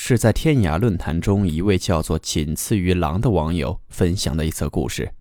是在天涯论坛中，一位叫做“仅次于狼”的网友分享的一则故事。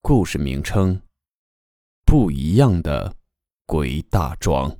故事名称：不一样的鬼大庄。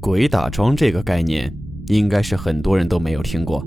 鬼打桩这个概念，应该是很多人都没有听过，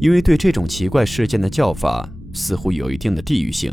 因为对这种奇怪事件的叫法似乎有一定的地域性，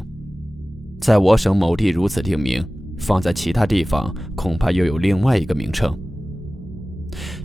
在我省某地如此定名。放在其他地方，恐怕又有另外一个名称。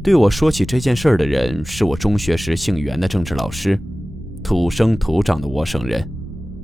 对我说起这件事儿的人，是我中学时姓袁的政治老师，土生土长的我省人，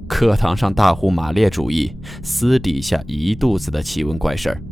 课堂上大呼马列主义，私底下一肚子的奇闻怪事儿。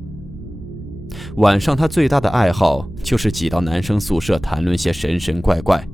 晚上他最大的爱好就是挤到男生宿舍谈论些神神怪怪，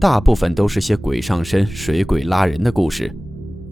大部分都是些鬼上身、水鬼拉人的故事，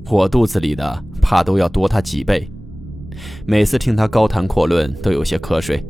我肚子里的怕都要多他几倍。每次听他高谈阔论，都有些瞌睡。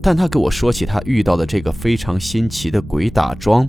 但他给我说起他遇到的这个非常新奇的鬼打桩，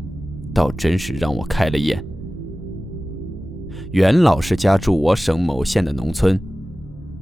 倒真是让我开了眼。袁老师家住我省某县的农村。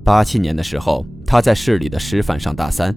八七年的时候，他在市里的师范上大三。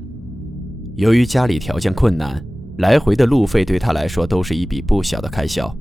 由于家里条件困难，来回的路费对他来说都是一笔不小的开销，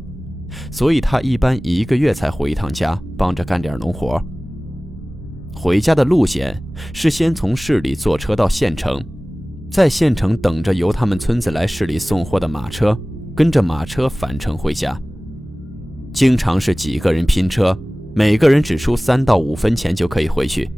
所以他一般一个月才回一趟家，帮着干点农活。回家的路线是先从市里坐车到县城，在县城等着由他们村子来市里送货的马车，跟着马车返程回家。经常是几个人拼车，每个人只出三到五分钱就可以回去，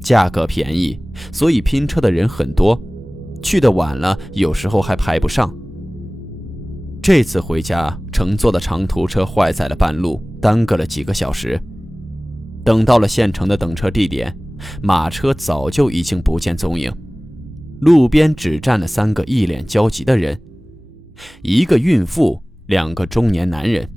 价格便宜，所以拼车的人很多。去的晚了，有时候还排不上。这次回家乘坐的长途车坏在了半路，耽搁了几个小时。等到了县城的等车地点，马车早就已经不见踪影，路边只站了三个一脸焦急的人，一个孕妇，两个中年男人。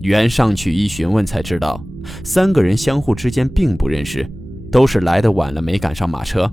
袁上去一询问才知道，三个人相互之间并不认识，都是来的晚了没赶上马车。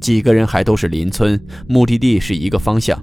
几个人还都是邻村，目的地是一个方向，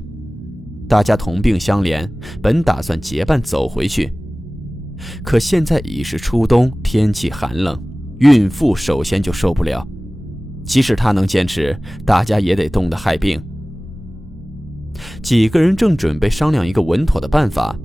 大家同病相怜，本打算结伴走回去。可现在已是初冬，天气寒冷，孕妇首先就受不了。即使她能坚持，大家也得冻得害病。几个人正准备商量一个稳妥的办法，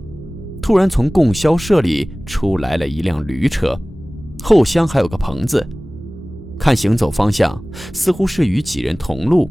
突然从供销社里出来了一辆驴车，后厢还有个棚子。看行走方向，似乎是与几人同路。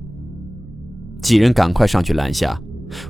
几人赶快上去拦下，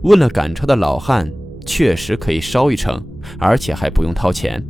问了赶车的老汉。确实可以捎一程，而且还不用掏钱。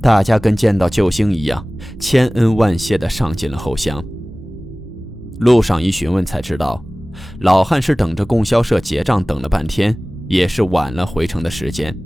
大家跟见到救星一样，千恩万谢的上进了后厢。路上一询问才知道，老汉是等着供销社结账等了半天，也是晚了回城的时间。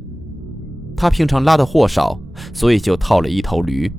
他平常拉的货少，所以就套了一头驴。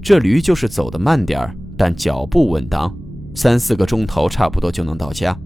这驴就是走得慢点儿，但脚步稳当，三四个钟头差不多就能到家。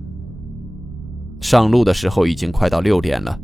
上路的时候已经快到六点了，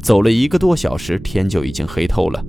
走了一个多小时，天就已经黑透了。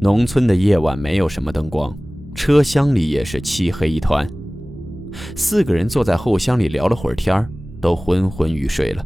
农村的夜晚没有什么灯光，车厢里也是漆黑一团。四个人坐在后厢里聊了会儿天都昏昏欲睡了。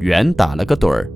袁打了个盹儿，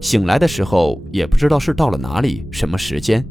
醒来的时候也不知道是到了哪里，什么时间，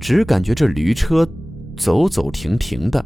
只感觉这驴车走走停停的。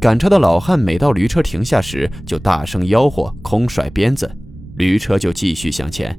赶车的老汉每到驴车停下时，就大声吆喝，空甩鞭子，驴车就继续向前。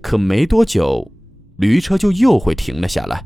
可没多久，驴车就又会停了下来，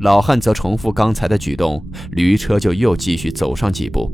老汉则重复刚才的举动，驴车就又继续走上几步。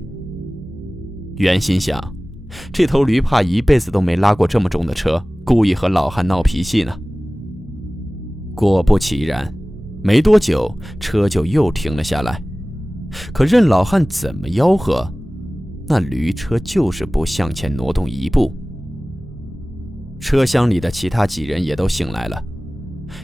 袁心想，这头驴怕一辈子都没拉过这么重的车，故意和老汉闹脾气呢。果不其然，没多久，车就又停了下来。可任老汉怎么吆喝，那驴车就是不向前挪动一步。车厢里的其他几人也都醒来了。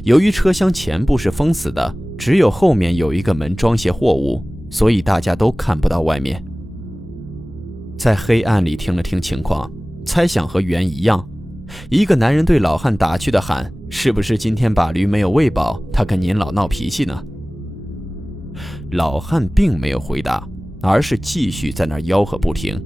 由于车厢前部是封死的，只有后面有一个门装卸货物，所以大家都看不到外面。在黑暗里听了听情况，猜想和原一样，一个男人对老汉打趣的喊：“是不是今天把驴没有喂饱，他跟您老闹脾气呢？”老汉并没有回答，而是继续在那吆喝不停。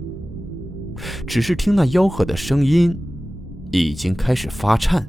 只是听那吆喝的声音，已经开始发颤，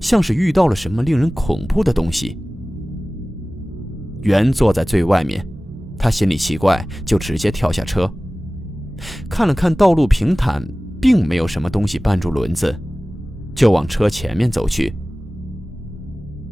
像是遇到了什么令人恐怖的东西。原坐在最外面，他心里奇怪，就直接跳下车，看了看道路平坦，并没有什么东西绊住轮子，就往车前面走去。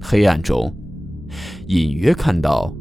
黑暗中，隐约看到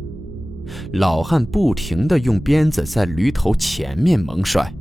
老汉不停地用鞭子在驴头前面猛甩。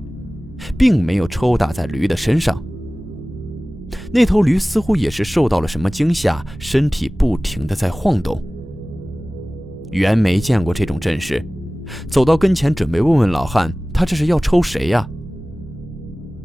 并没有抽打在驴的身上。那头驴似乎也是受到了什么惊吓，身体不停的在晃动。袁没见过这种阵势，走到跟前准备问问老汉，他这是要抽谁呀？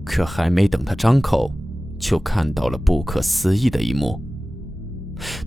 可还没等他张口，就看到了不可思议的一幕：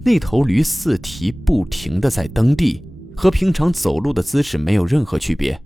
那头驴四蹄不停的在蹬地，和平常走路的姿势没有任何区别。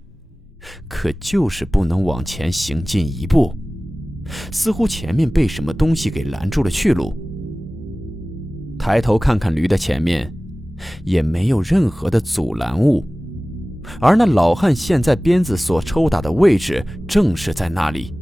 可就是不能往前行进一步，似乎前面被什么东西给拦住了去路。抬头看看驴的前面，也没有任何的阻拦物，而那老汉现在鞭子所抽打的位置正是在那里。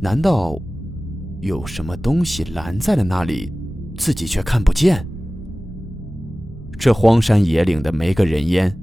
难道有什么东西拦在了那里，自己却看不见？这荒山野岭的没个人烟。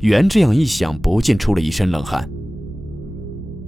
袁这样一想，不禁出了一身冷汗。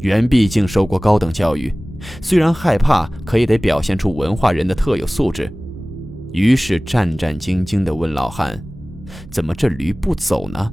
袁毕竟受过高等教育，虽然害怕，可也得表现出文化人的特有素质。于是战战兢兢地问老汉：“怎么这驴不走呢？”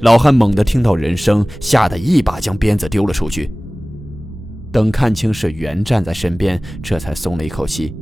老汉猛地听到人声，吓得一把将鞭子丢了出去。等看清是袁站在身边，这才松了一口气，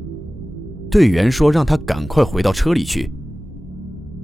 对袁说：“让他赶快回到车里去。”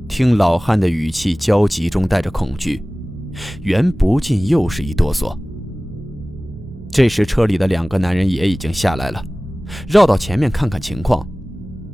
听老汉的语气焦急中带着恐惧，袁不禁又是一哆嗦。这时车里的两个男人也已经下来了，绕到前面看看情况。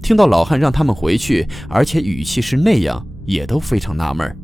听到老汉让他们回去，而且语气是那样，也都非常纳闷。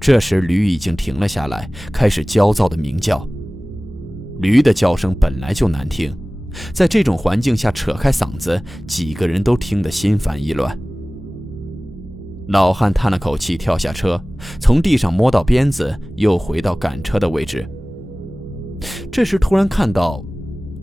这时驴已经停了下来，开始焦躁的鸣叫。驴的叫声本来就难听，在这种环境下扯开嗓子，几个人都听得心烦意乱。老汉叹了口气，跳下车，从地上摸到鞭子，又回到赶车的位置。这时突然看到，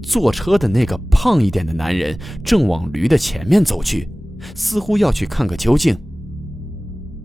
坐车的那个胖一点的男人正往驴的前面走去，似乎要去看个究竟。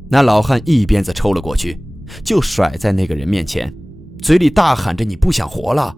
那老汉一鞭子抽了过去，就甩在那个人面前，嘴里大喊着：“你不想活了！”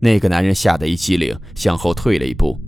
那个男人吓得一激灵，向后退了一步，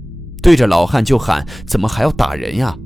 对着老汉就喊：“怎么还要打人呀？”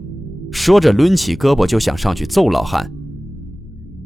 说着，抡起胳膊就想上去揍老汉。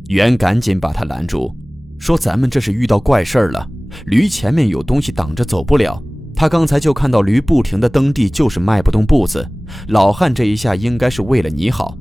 袁赶紧把他拦住，说：“咱们这是遇到怪事儿了，驴前面有东西挡着，走不了。他刚才就看到驴不停的蹬地，就是迈不动步子。老汉这一下应该是为了你好。”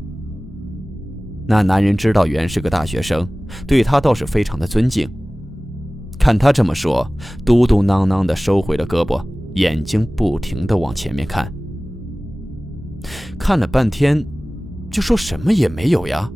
那男人知道袁是个大学生，对他倒是非常的尊敬。看他这么说，嘟嘟囔囔的收回了胳膊，眼睛不停的往前面看，看了半天。就说什么也没有呀。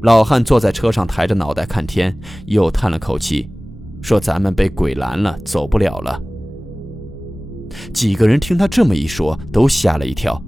老汉坐在车上，抬着脑袋看天，又叹了口气，说：“咱们被鬼拦了，走不了了。”几个人听他这么一说，都吓了一跳，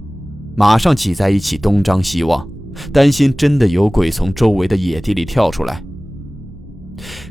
马上挤在一起东张西望，担心真的有鬼从周围的野地里跳出来。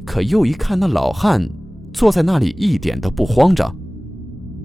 可又一看那老汉坐在那里，一点都不慌张。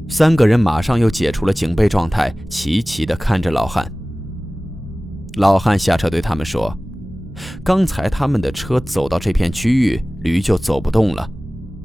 三个人马上又解除了警备状态，齐齐地看着老汉。老汉下车对他们说：“刚才他们的车走到这片区域，驴就走不动了。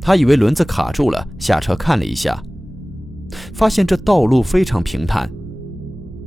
他以为轮子卡住了，下车看了一下，发现这道路非常平坦，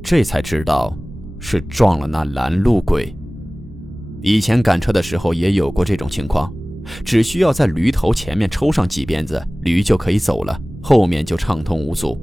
这才知道是撞了那拦路鬼。以前赶车的时候也有过这种情况，只需要在驴头前面抽上几鞭子，驴就可以走了，后面就畅通无阻。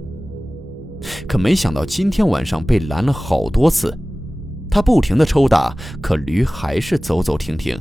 可没想到今天晚上被拦了好多次。”他不停的抽打，可驴还是走走停停，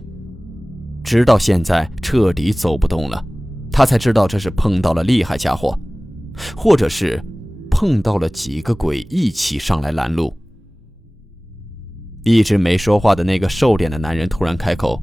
直到现在彻底走不动了，他才知道这是碰到了厉害家伙，或者是碰到了几个鬼一起上来拦路。一直没说话的那个瘦脸的男人突然开口，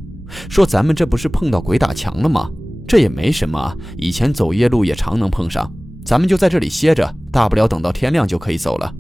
说咱们这不是碰到鬼打墙了吗？这也没什么，以前走夜路也常能碰上，咱们就在这里歇着，大不了等到天亮就可以走了。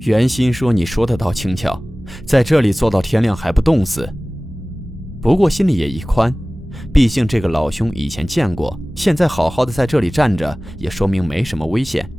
袁心说：“你说的倒轻巧，在这里坐到天亮还不冻死。”不过心里也一宽，毕竟这个老兄以前见过，现在好好的在这里站着，也说明没什么危险。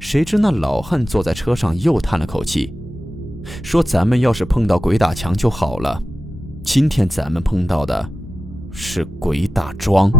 谁知那老汉坐在车上又叹了口气，说：“咱们要是碰到鬼打墙就好了，今天咱们碰到的是鬼打桩。”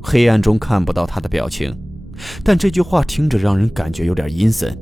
黑暗中看不到他的表情，但这句话听着让人感觉有点阴森。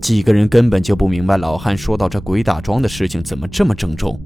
几个人根本就不明白老汉说到这鬼打桩的事情怎么这么郑重。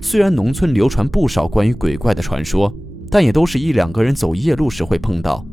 虽然农村流传不少关于鬼怪的传说，但也都是一两个人走夜路时会碰到，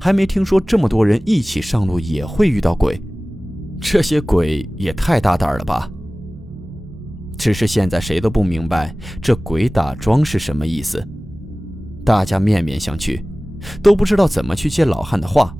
还没听说这么多人一起上路也会遇到鬼。这些鬼也太大胆了吧！只是现在谁都不明白这鬼打桩是什么意思，大家面面相觑，都不知道怎么去接老汉的话。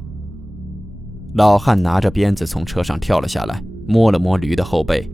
老汉拿着鞭子从车上跳了下来，摸了摸驴的后背，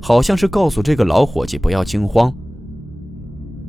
好像是告诉这个老伙计不要惊慌。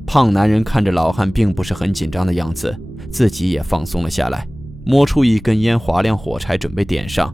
胖男人看着老汉并不是很紧张的样子，自己也放松了下来，摸出一根烟，划亮火柴准备点上，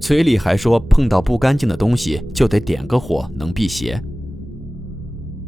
嘴里还说碰到不干净的东西就得点个火，能辟邪。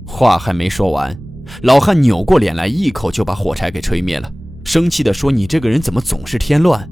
话还没说完，老汉扭过脸来，一口就把火柴给吹灭了，生气地说：“你这个人怎么总是添乱？”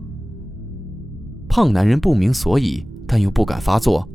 胖男人不明所以，但又不敢发作，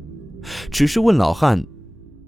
只是问老汉：“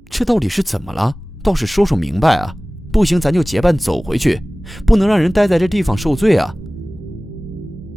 这到底是怎么了？倒是说说明白啊！不行，咱就结伴走回去，不能让人待在这地方受罪啊！”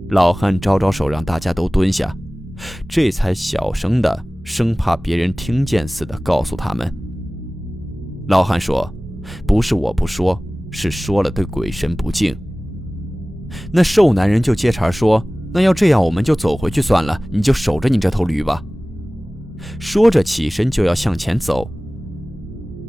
老汉招招手，让大家都蹲下，这才小声的，生怕别人听见似的告诉他们。老汉说：“不是我不说，是说了对鬼神不敬。”那瘦男人就接茬说。那要这样，我们就走回去算了。你就守着你这头驴吧。说着起身就要向前走，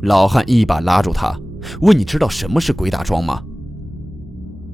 老汉一把拉住他，问：“你知道什么是鬼打桩吗？”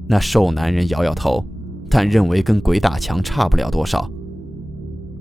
那瘦男人摇摇头，但认为跟鬼打墙差不了多少。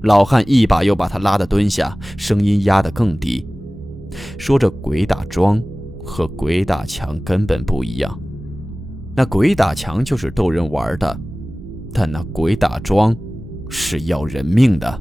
老汉一把又把他拉得蹲下，声音压得更低，说：“这鬼打桩和鬼打墙根本不一样。那鬼打墙就是逗人玩的。”但那鬼打桩是要人命的。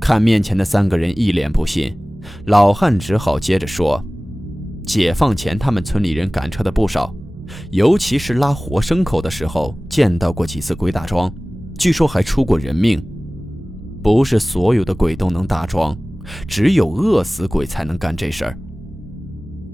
看面前的三个人一脸不信，老汉只好接着说：“解放前，他们村里人赶车的不少，尤其是拉活牲口的时候，见到过几次鬼打桩，据说还出过人命。不是所有的鬼都能打桩，只有饿死鬼才能干这事儿。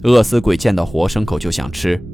饿死鬼见到活牲口就想吃，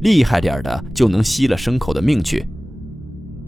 厉害点的就能吸了牲口的命去。”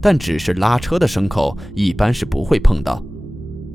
但只是拉车的牲口，一般是不会碰到，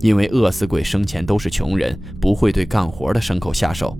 因为饿死鬼生前都是穷人，不会对干活的牲口下手。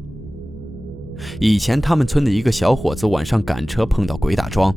以前他们村的一个小伙子晚上赶车碰到鬼打桩，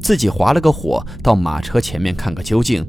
自己划了个火到马车前面看个究竟，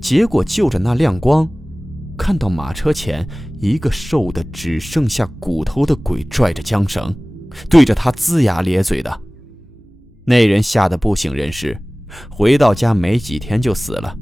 结果就着那亮光，看到马车前一个瘦的只剩下骨头的鬼拽着缰绳，对着他龇牙咧嘴的，那人吓得不省人事。回到家没几天就死了，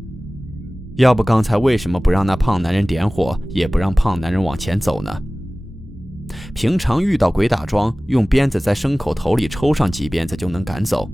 要不刚才为什么不让那胖男人点火，也不让胖男人往前走呢？平常遇到鬼打桩，用鞭子在牲口头里抽上几鞭子就能赶走，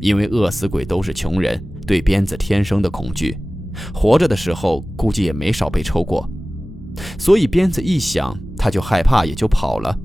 因为饿死鬼都是穷人，对鞭子天生的恐惧，活着的时候估计也没少被抽过，所以鞭子一响他就害怕，也就跑了。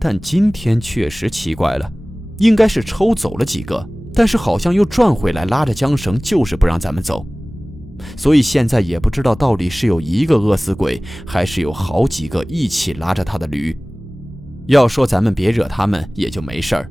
但今天确实奇怪了，应该是抽走了几个。但是好像又转回来，拉着缰绳，就是不让咱们走。所以现在也不知道到底是有一个饿死鬼，还是有好几个一起拉着他的驴。要说咱们别惹他们，也就没事儿。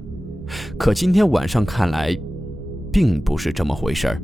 可今天晚上看来，并不是这么回事儿。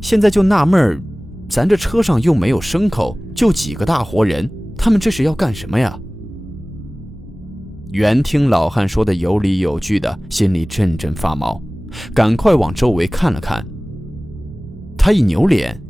现在就纳闷儿，咱这车上又没有牲口，就几个大活人，他们这是要干什么呀？原听老汉说的有理有据的，心里阵阵发毛。赶快往周围看了看，他一扭脸，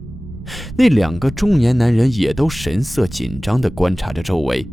那两个中年男人也都神色紧张地观察着周围，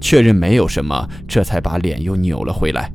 确认没有什么，这才把脸又扭了回来。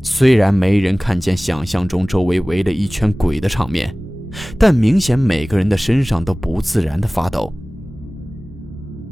虽然没人看见想象中周围围了一圈鬼的场面，但明显每个人的身上都不自然地发抖，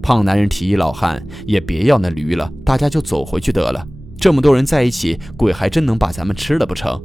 胖男人提议老汉也别要那驴了，大家就走回去得了。这么多人在一起，鬼还真能把咱们吃了不成？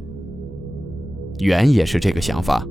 原也是这个想法。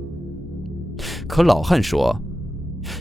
可老汉说，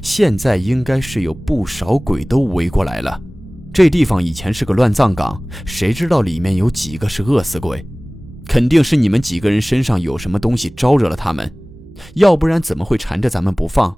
现在应该是有不少鬼都围过来了。这地方以前是个乱葬岗，谁知道里面有几个是饿死鬼？肯定是你们几个人身上有什么东西招惹了他们，要不然怎么会缠着咱们不放？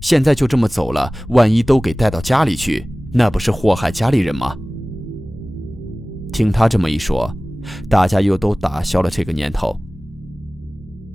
现在就这么走了，万一都给带到家里去，那不是祸害家里人吗？听他这么一说，大家又都打消了这个念头。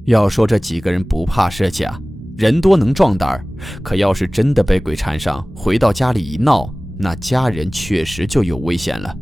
要说这几个人不怕是假，人多能壮胆儿，可要是真的被鬼缠上，回到家里一闹。那家人确实就有危险了。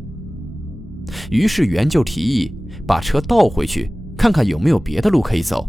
于是袁就提议把车倒回去，看看有没有别的路可以走。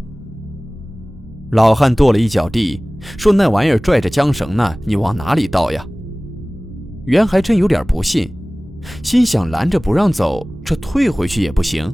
老汉跺了一脚地，说：“那玩意儿拽着缰绳呢，你往哪里倒呀？”袁还真有点不信，心想拦着不让走，这退回去也不行。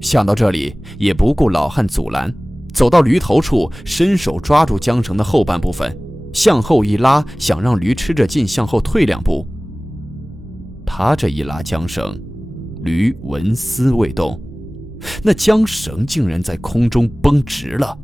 想到这里，也不顾老汉阻拦，走到驴头处，伸手抓住缰绳的后半部分。向后一拉，想让驴吃着劲向后退两步。他这一拉缰绳，驴纹丝未动，那缰绳竟然在空中绷直了。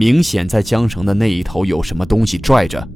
明显在缰绳的那一头有什么东西拽着，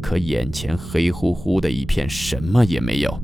可眼前黑乎乎的一片，什么也没有。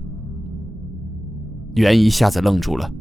袁一下子愣住了，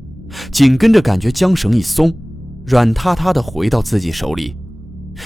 紧跟着感觉缰绳一松，软塌塌的回到自己手里。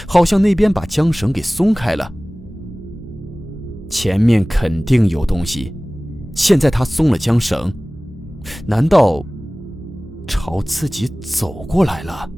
好像那边把缰绳给松开了，前面肯定有东西。现在他松了缰绳，难道朝自己走过来了？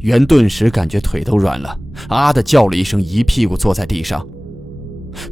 袁顿时感觉腿都软了，啊的叫了一声，一屁股坐在地上。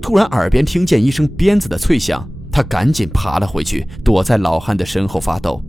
突然耳边听见一声鞭子的脆响，他赶紧爬了回去，躲在老汉的身后发抖，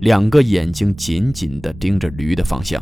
两个眼睛紧紧地盯着驴的方向。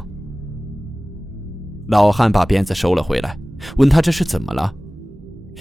老汉把鞭子收了回来，问他这是怎么了。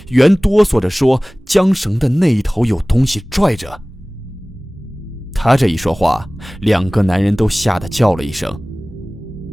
袁哆嗦着说：“缰绳的那一头有东西拽着。”他这一说话，两个男人都吓得叫了一声。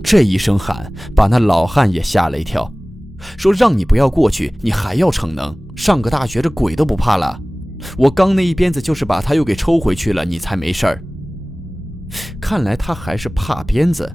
这一声喊把那老汉也吓了一跳，说：“让你不要过去，你还要逞能？上个大学这鬼都不怕了？我刚那一鞭子就是把他又给抽回去了，你才没事儿。看来他还是怕鞭子。”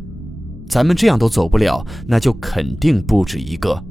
咱们这样都走不了，那就肯定不止一个，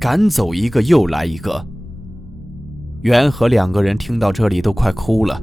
赶走一个又来一个。袁和两个人听到这里都快哭了，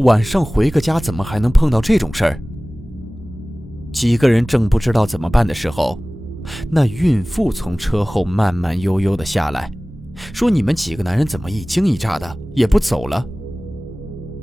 晚上回个家怎么还能碰到这种事儿？几个人正不知道怎么办的时候，那孕妇从车后慢慢悠悠的下来，说：“你们几个男人怎么一惊一乍的，也不走了？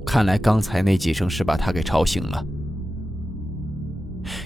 看来刚才那几声是把他给吵醒了。”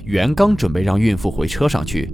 袁刚准备让孕妇回车上去，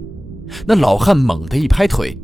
那老汉猛地一拍腿，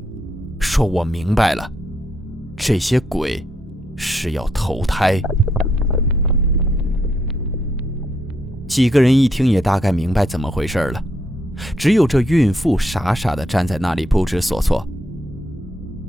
说：“我明白了，这些鬼是要投胎。”几个人一听也大概明白怎么回事了，只有这孕妇傻傻的站在那里不知所措。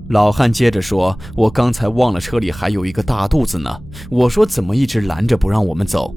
老汉接着说：“我刚才忘了车里还有一个大肚子呢，我说怎么一直拦着不让我们走。”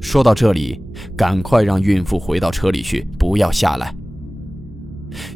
说到这里，赶快让孕妇回到车里去，不要下来。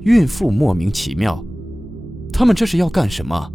孕妇莫名其妙，他们这是要干什么？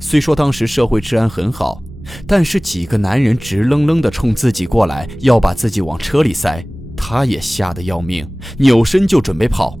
虽说当时社会治安很好，但是几个男人直愣愣地冲自己过来，要把自己往车里塞，他也吓得要命，扭身就准备跑，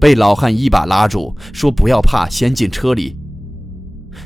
被老汉一把拉住，说：“不要怕，先进车里。”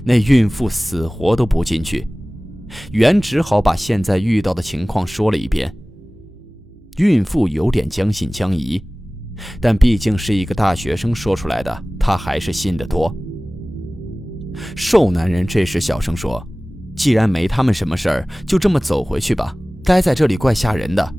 那孕妇死活都不进去。袁只好把现在遇到的情况说了一遍。孕妇有点将信将疑，但毕竟是一个大学生说出来的，她还是信得多。瘦男人这时小声说：“既然没他们什么事儿，就这么走回去吧。待在这里怪吓人的。”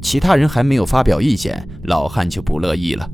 其他人还没有发表意见，老汉就不乐意了。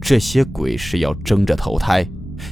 这些鬼是要争着投胎，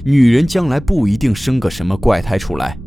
女人将来不一定生个什么怪胎出来。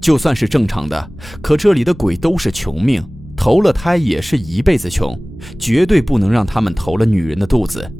就算是正常的，可这里的鬼都是穷命，投了胎也是一辈子穷，绝对不能让他们投了女人的肚子。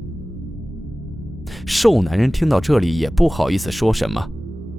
瘦男人听到这里也不好意思说什么，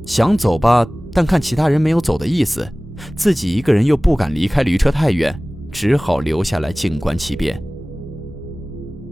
想走吧，但看其他人没有走的意思，自己一个人又不敢离开驴车太远，只好留下来静观其变。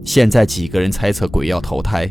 现在几个人猜测鬼要投胎，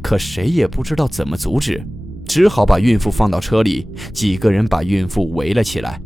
可谁也不知道怎么阻止。只好把孕妇放到车里，几个人把孕妇围了起来，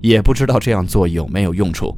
也不知道这样做有没有用处。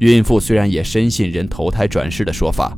孕妇虽然也深信人投胎转世的说法，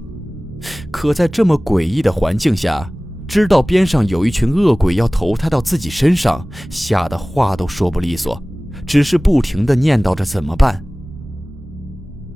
可在这么诡异的环境下，知道边上有一群恶鬼要投胎到自己身上，吓得话都说不利索，只是不停地念叨着怎么办。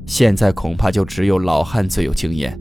现在恐怕就只有老汉最有经验，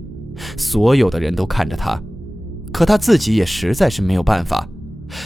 所有的人都看着他，可他自己也实在是没有办法，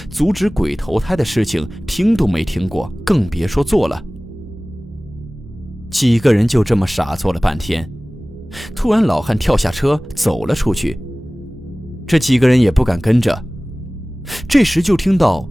阻止鬼投胎的事情听都没听过，更别说做了。几个人就这么傻坐了半天，突然老汉跳下车走了出去。这几个人也不敢跟着。这时就听到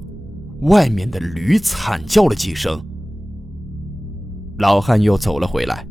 外面的驴惨叫了几声。老汉又走了回来，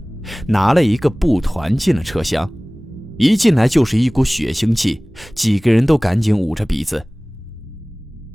拿了一个布团进了车厢。一进来就是一股血腥气，几个人都赶紧捂着鼻子。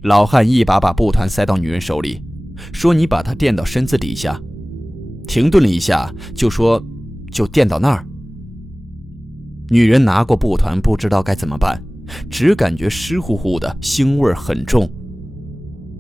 老汉一把把布团塞到女人手里，说：“你把它垫到身子底下。”停顿了一下，就说：“就垫到那儿。”女人拿过布团，不知道该怎么办，只感觉湿乎乎的，腥味很重。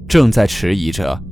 正在迟疑着，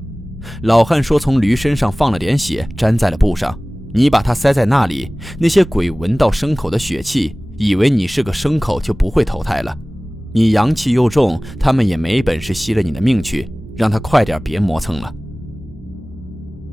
老汉说：“从驴身上放了点血，粘在了布上，你把它塞在那里。那些鬼闻到牲口的血气，以为你是个牲口，就不会投胎了。你阳气又重，他们也没本事吸了你的命去。让他快点，别磨蹭了。”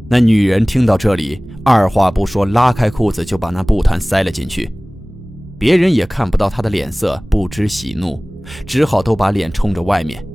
那女人听到这里，二话不说，拉开裤子就把那布团塞了进去。别人也看不到他的脸色，不知喜怒，只好都把脸冲着外面。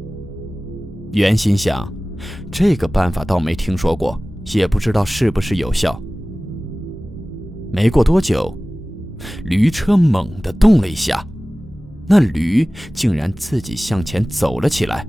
袁心想，这个办法倒没听说过，也不知道是不是有效。没过多久，驴车猛地动了一下，那驴竟然自己向前走了起来。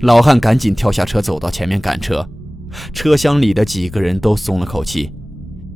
老汉赶紧跳下车，走到前面赶车。车厢里的几个人都松了口气，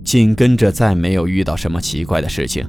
紧跟着再没有遇到什么奇怪的事情。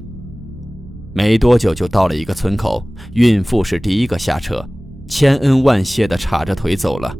没多久就到了一个村口，孕妇是第一个下车，千恩万谢地叉着腿走了。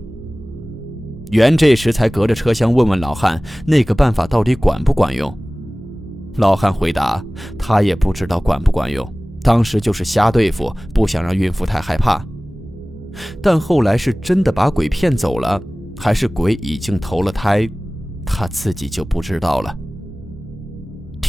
袁这时才隔着车厢问问老汉：“那个办法到底管不管用？”老汉回答：“他也不知道管不管用，当时就是瞎对付，不想让孕妇太害怕。但后来是真的把鬼骗走了。”还是鬼已经投了胎，他自己就不知道了。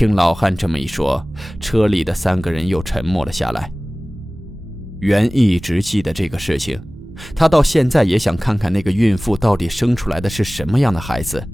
听老汉这么一说，车里的三个人又沉默了下来。袁一直记得这个事情，他到现在也想看看那个孕妇到底生出来的是什么样的孩子。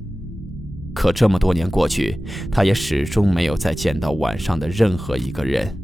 可这么多年过去，他也始终没有再见到晚上的任何一个人。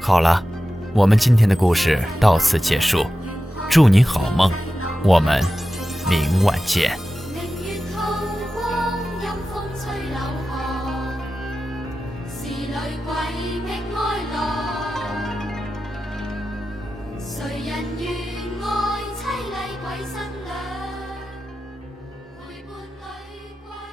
好了。我们今天的故事到此结束，祝您好梦，我们明晚见。